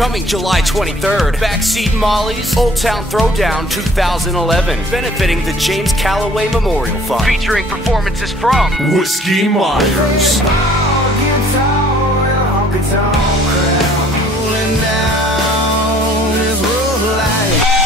Coming July 23rd, Backseat Molly's Old Town Throwdown 2011, benefiting the James Calloway Memorial Fund. Featuring performances from Whiskey Myers,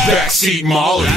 Backseat Molly,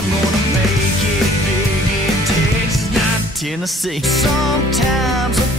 Tennessee. Sometimes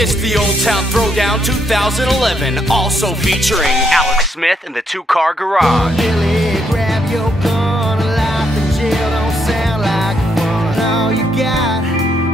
It's the Old Town Throwdown 2011, also featuring Alex Smith and the Two Car Garage. Billy, grab your gun. Life in jail don't sound like fun. All you got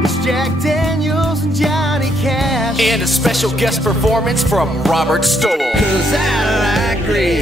is Jack Daniels and Johnny Cash. And a special guest performance from Robert Stoll. Cause I like.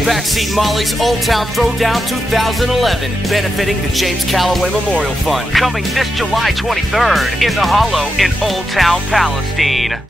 Backseat Molly's Old Town Throwdown 2011, benefiting the James Calloway Memorial Fund. Coming this July 23rd in the Hollow in Old Town Palestine.